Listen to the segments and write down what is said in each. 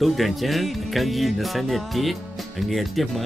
တုတ်တန်ကျမ်းအခန်းကြီး21အငယ်1မှ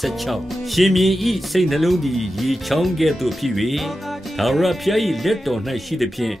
16ရှင်မြင်းဤစိတ်နှလုံးသည်ရေချောင်းကဲ့သို့ဖြစ်၍သာရဖျား၏လက်တော်၌ရှိသည်ဖြင့်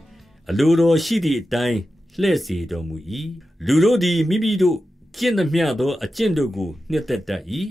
အလိုတော်ရှိသည့်အတိုင်းလှည့်စေတော်မူ၏လူတို့သည်မိမိတို့ကျင့်သမျှသောအကျင့်တို့ကိုနှစ်သက်တတ်၏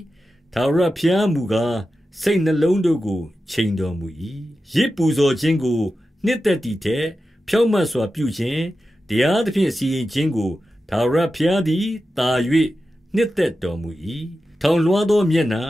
သာရဖျားမူကားစိတ်နှလုံးတို့ကိုချိန်တော်မူ၏ရစ်ပူဇော်ခြင်းကိုနှစ်သက်တည်တဲ့ဖြောင့်မတ်စွာပြုခြင်းတရားသဖြင့်စီရင်ခြင်းကို ထာဝရဘုရားသည်တာ၍နှစ်သက်တော်မူ၏ထောင်လွှားသောမျက်နှာ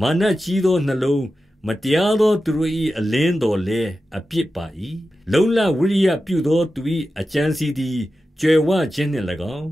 မာနကြီးသောနှလုံးမတရားသောသူတို့၏အလင်းတော်လဲအပြစ်ပါ၏လုံလဝိရိယပြုသောသူ၏အကြံစီသည်ကြွယ်ဝခြင်းနှင့်၎င်း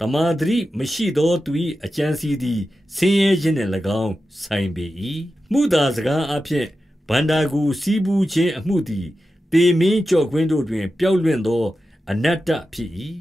တမာဒရိမရှိသောသူ၏အကြံစီသည်ဆင်းရဲခြင်းနှင့်၎င်းဆိုင်ပေ၏မှုသာစကားအဖြစ်ဗန္တာကိုစီးပူးခြင်းအမှုသည်တေမင်းကြော့ကွင်းတို့တွင်ပျောက်လွင့်သော အနတ္တဖြစ်၏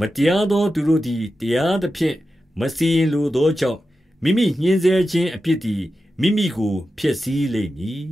မတရားသောသူတို့သည်တရားသဖြင့်မစီရင်လိုသောကြောင့်မိမိညှင်းဆဲခြင်းအပြစ်သည်မိမိကိုဖျက်ဆီးလိမ့်မည်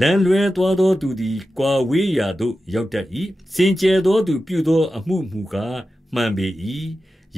လမ်းလွဲသွားသောသူသည်ကွာဝေးရာသို့ရောက်တတ်၏စင်ကြယ်သောသူပြုသောအမှုမူကားမှန်ပေ၏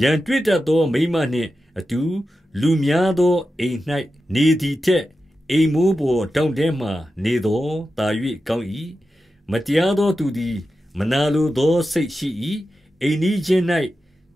ရန်တွေ့တတ်သောမိမနှင့်အတူလူများသောအိမ်၌နေသည်ထက်အိမ်မိုးပေါ်တောင်ထဲမှနေသောတာ၍ကောင်း၏မတရားသောသူသည် မနာလိုသောစိတ်ရှိ၏ အိမ်နီးချင်း၌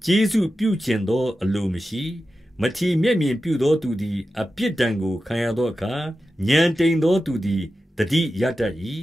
ကျေးဇူးပြုကျင်သော အလိုမရှိ မထီမဲ့မြင်ပြုသောသူသည်အပြစ်ဒဏ်ကိုခံရသောအခါညံတိန်သောသူသည်တတိရတတ်၏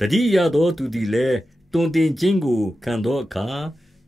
တတိရသောသူသည်လည်းတွင်တင်ခြင်းကိုခံသောအခါ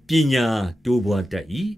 ပညာတိုးပွားတတ်၏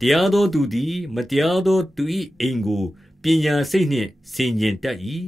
တရားသောသူသည် မတရားသောသူ၏အိမ်ကိုပညာစိတ်နှင့်ဆင်ញင်တတ်၏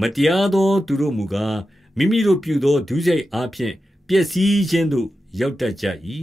မတရားသောသူတို့မူကားမိမိတို့ပြုသောဒုစရိုက်အားဖြင့်ပျက်စီးခြင်းသို့ရောက်တတ်ကြ၏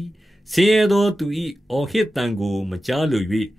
ဆင်းရဲသောသူ၏အော်ဟစ်တန်ကို မကြားလို၍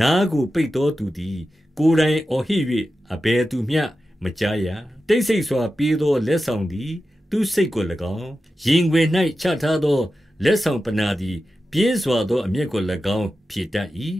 နားကိုပိတ်သောသူသည် ကိုယ်တိုင်အော်ဟစ်၍အဘယ်သူမျှမကြားရတိတ်ဆိတ်စွာပြေးသောလက်ဆောင်သည် သူစိတ်ကို၎င်းရင်ွယ်၌ချထားသောလက်ဆောင်ပနာသည် ပြင်းစွာသောအမျက်ကို၎င်းဖြေတတ်၏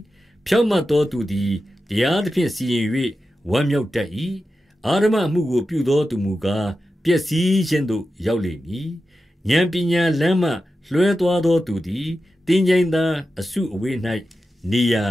ဖြောင့်မတ်သောသူသည်တရားသဖြင့်စီရင်၍ဝမ်းမြောက်တတ်၏အာရမမှုကိုပြုသောသူမူကားပျက်စီးခြင်းသို့ရောက်လိမ့်မည်ဉာဏ်ပညာလမ်းမှ လွှဲသွားသောသူသည်တင်းကျိန်သာအစုအဝေး၌နေရာ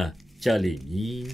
ကျလိမ့်မည်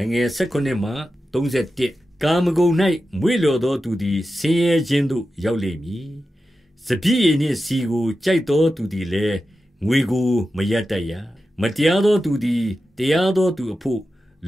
အငယ်16မှ31ကာမဂုဏ်၌မွေ့လျော်သောသူသည်ဆင်းရဲခြင်းသို့ရောက်လိမ့်မည်စပြည့်ရည်နှင့်စီကိုကြိုက်သောသူသည်လည်းငွေကိုမရတတ်ရမတရားသောသူသည်တရားသောသူအဖို့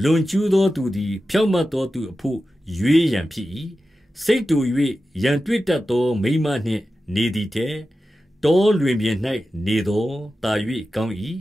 လွန်ကျူးသောသူသည် ဖြောင့်မတ်သောသူအဖို့ရွေးရန်ဖြစ်၏စိတ်တူ၍ရန်တွေ့တတ်သောမိမနှင့် နေသည်တဲ့တောလွင်ပြင်၌နေသောတာ၍ကောင်း၏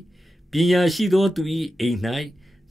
ပညာရှိသောသူ၏အိမ်၌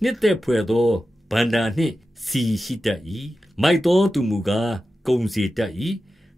နှစ်သက်ဖွယ်သောဗန္တာနှင့်စီရှိတတ်၏မိုက်သောသူမူကားကုံစေတတ်၏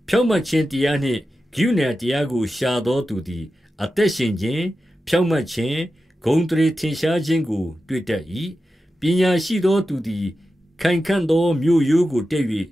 ဖြောင့်မတ်ခြင်းတရားနှင့်ဂုဏတရားကိုရှာသောသူသည်အသက်ရှင်ခြင်းဖြောင့်မတ်ခြင်းဂုံတရေထင်ရှားခြင်းကို တွေ့တတ်၏ပညာရှိသောသူသည် ခိုင်ခန့်သောမြို့ရိုးကိုတက်၍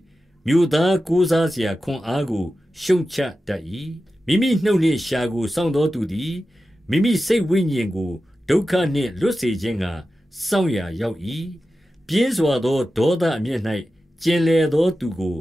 မြို့သားကိုးစားစရာခွန်အားကို ရှုံချတတ်၏မိမိနှုတ်နှင့်ရှာကိုစောင့်သောသူသည်မိမိစိတ်ဝိညာဉ်ကိုဒုက္ခနှင့်လွတ်စေခြင်းကစောင့်ရာရောက်၏ပြင်းစွာသောဒေါသအမျက်၌ကျင်လေသောသူကို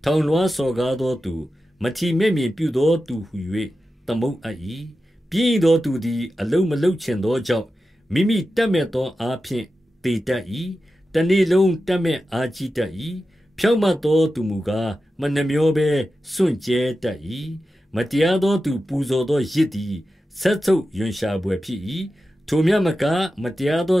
ထောင်လွှားစော်ကားသောသူ မထီမဲ့မြင်ပြုသောသူဟု၍သမုတ်အပ်၏ပြင်းသောသူသည် အလုံးမလုံးချင်သောကြောင့်မိမိတတ်မဲ့သောအားဖြင့်တေတတ်၏တနေ့လုံးတတ်မဲ့အားကြီးတတ်၏ ဖြောင့်မတ်သောသူမူကားမနှမျောဘဲစွန့်ကြဲတတ်၏မတရားသောသူပူဇော်သောရစ်သည်ဆက်ဆုပ်ယွန်ရှာပွေဖြစ်၏ထိုမြတ်မကမတရားသော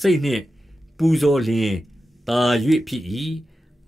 စိတ်နှင့်ပူဇော်လျင်တာ၍ဖြစ်၏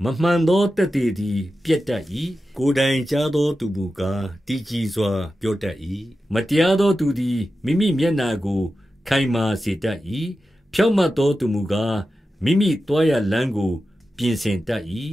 မမှန်သောတက်တည်သည်ပြက်တတ်၏ကိုယ်တိုင်ကြားသောသူမူကားတည်ကြည်စွာပြောတတ်၏မတရားသောသူသည်မိမိမျက်နာကို ခိုင်မာစေတတ်၏ဖြောင့်မတ်သောသူမူကားမိမိတွားရလမ်းကို ပြင်ဆင်တတ်၏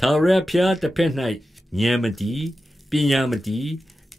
သာရဖျားတစ်ဖက်၌ဉာဏ်မတည်ပညာမတည်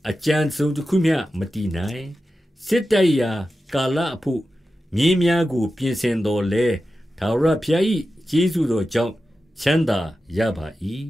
အကြံစုံတစ်ခုမျှမတည်နိုင်စစ်တိုက်ရာကာလအဖို့မြင်းများကို ပြင်ဆင်တော်လဲသာရဖျား၏ကျေးဇူးတော်ကြောင့်ချမ်းသာရပါ၏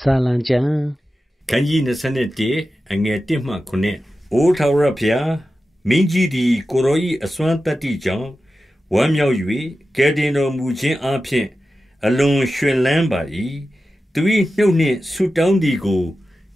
စာလံကျမ်းခန်းကြီး21အငယ်1မှ9အိုထာဝရဖျားမင်းကြီးသည်ကိုရော၏အစွမ်းတတ္တိကြောင့်ဝမ်းမြောက်၍ကဲတင်တော်မူခြင်းအပြင် အလွန်ရွှင်လန်းပါ၏သူ၏နှုတ်နှင့်ဆူတောင်းသည်ကို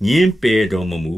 ညင်းပယ်တော်မမူ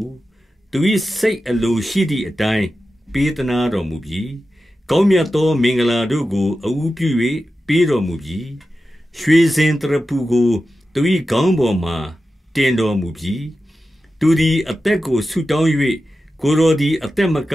သူ၏စိတ်အလိုရှိသည့်အတိုင်းပေးသနာတော်မူပြီ။ကောင်းမြတ်သောမင်္ဂလာတို့ကိုအူးပြု၍ပေးတော်မူပြီ။ရွှေစင်တရပူကိုသူ၏ခေါင်းပေါ်မှာတင်တော်မူပြီ။သူသည်အသက်ကိုဆုတောင်း၍ကိုရောသည်အသက်မက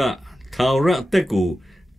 ထာဝရအသက်ကို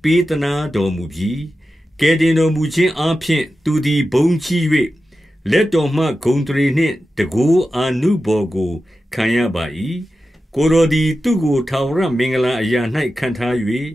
ပေးသနာတော်မူပြီ။ ကဲတင်တော်မူခြင်းအပြင်သူသည်ဘုံကြီး၍လက်တော်မှဂုံတရီနှင့်တကိုးအာနုဘော်ကို ခံရပါ၏ကိုယ်တော်သည် သူ့ကို ထာဝရမင်္ဂလာအရာ၌ခံထား၍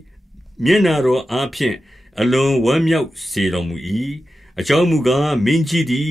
မျက်နာတော်အားဖြင့် အလွန်ဝမ်းမြောက်စေတော်မူ၏အကြောင်းမူကား မင်းကြီးသည်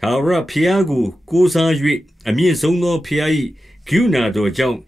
ထာဝရဘုရားကို ကိုးစား၍အမြင့်ဆုံးသော ဘုရား၏ဂုဏတော်ကြောင့်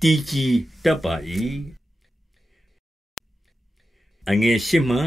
တည်ကြည်တတ်ပါ၏အငယ်ရှိမှ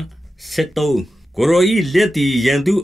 73ကိုရောဤလက်သည်ရန်သူ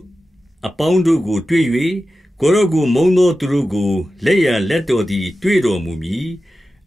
အပေါင်းတို့ကို တွေ့၍ကိုရောကိုမုံသောသူတို့ကိုလက်ရလက်တော်သည် တွေ့တော်မူမည်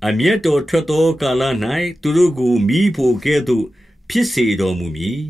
အမျက်တော်ထွက်သောကာလ၌သူတို့ကိုမိဖို့ကဲ့သို့ ဖြစ်စေတော်မူမည်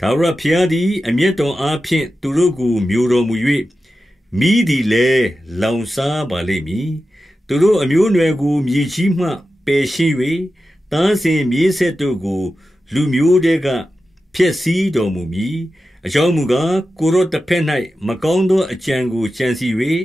ဒါဝရဖျားသည်အမျက်တော်အားဖြင့်သူတို့ကိုမျိုးတော်မူ၍မိသည်လည်းလောင်စားပါလိမ့်မည်သူတို့အမျိုးအနွယ်ကိုမြေကြီးမှပယ်ရှင်း၍တန်းစင်မြေးဆက်တို့ကို လူမျိုးတဲက ဖျက်ဆီးတော်မူမည် အကြောင်းမူကား ကိုရောတစ်ဖက်၌မကောင်းသောအကြံကိုကြံစီ၍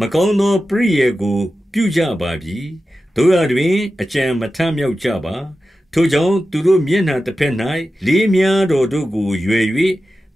မကောင်းသော ပရိယေကို ပြုကြပါပြီတို့ရတွင် အကြံမထမြောက်ကြပါ ထိုကြောင့်သူတို့မျက်နှာတစ်ဖက်၌လေးများတော်တို့ကို ရွယ်၍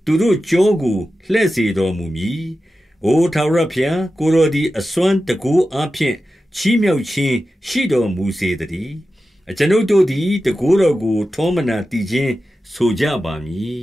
သူတို့ကြောကို လှဲ့စေတော်မူမည်။အိုထာဝရဘုရား ကိုရောဒီအစွမ်းတကူအဖျင်ချီးမြှောက်ခြင်းရှိတော်မူစေတည်း။အကျွန်ုပ်တို့သည်တကူတော်ကို ထောမနာတည်ခြင်း ဆိုကြပါမည်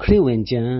ခရစ်ဝင်ကျမ်း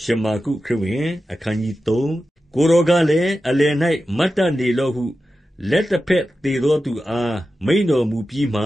ရှမာကုခရစ်ဝင်အခန်းကြီး3ကိုရောကလည်းအလယ်၌မတ်တနေလောဟုလက်တစ်ဖက်သေသောသူအားမိန်တော်မူပြီးမှ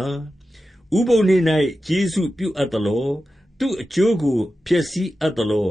ဥပုံနေ၌ယေရှုပြုအပ်သလောသူအကျိုးကိုဖျက်ဆီးအပ်သလော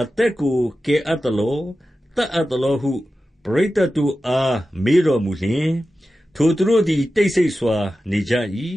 အသက်ကိုကယ်အပ်သလောတတ်အပ်သလောဟုပရိသတ်တို့အားမေးတော်မူလျှင်ထိုသူတို့သည်တိတ်ဆိတ်စွာနေကြ၏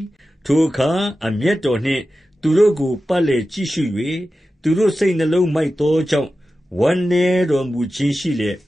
ထိုအခါ အမျက်တော်နှင့် သူတို့ကို ပတ်လည်ကြည့်ရှု၍သူတို့စိတ်နှလုံးမိုက်သောကြောင့် ဝမ်းနည်းတော်မူခြင်းရှိလျက်၊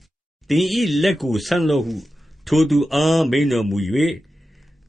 သင်၏လက်ကို ဆန့်လော့ဟု ထိုသူအား မိန့်တော်မူ၍၊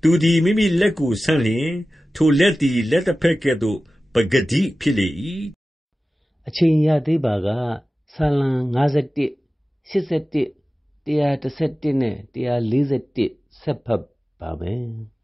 သူသည် မိမိလက်ကို ဆန့်လျှင်၊ထိုလက်သည် လက်တဘက်ကဲ့သို့ ပကတိဖြစ်လေ၏။အချိန်ရသေးပါက ဆာလံ ၅၁၊၈၁၊၁၁၁ နဲ့ ၁၄၁ ဆက်ဖတ်ပါမယ်။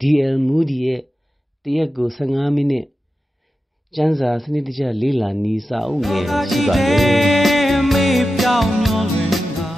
D.L. Moody ရဲ့ တစ်ရက်ကို၁၅မိနစ်ကျမ်းစာစနစ်တကျလေ့လာနည်းစာအုပ်ငယ်ရှိပါတယ်မေးပြောင်းမျောလွင်တာ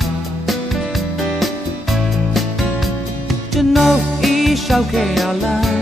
ကျွန်တော်ဤလျှောက်ခဲ့ရလား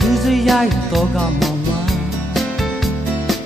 ဒုစရိုက်တော့ကမောင်မ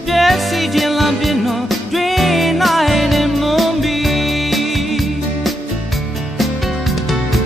ပြည့်စည်ခြင်းလမ်းပြနော်တွင်နိုင်တယ်မွန်ဘီ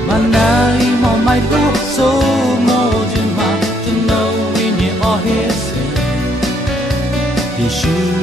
မနာရီမောင်မိုက်ကိုဆို you